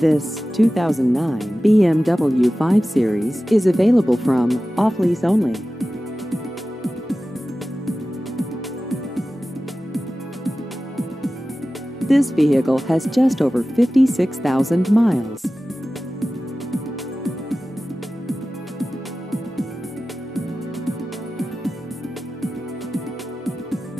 This 2009 BMW 5 Series is available from Off Lease Only. This vehicle has just over 56,000 miles.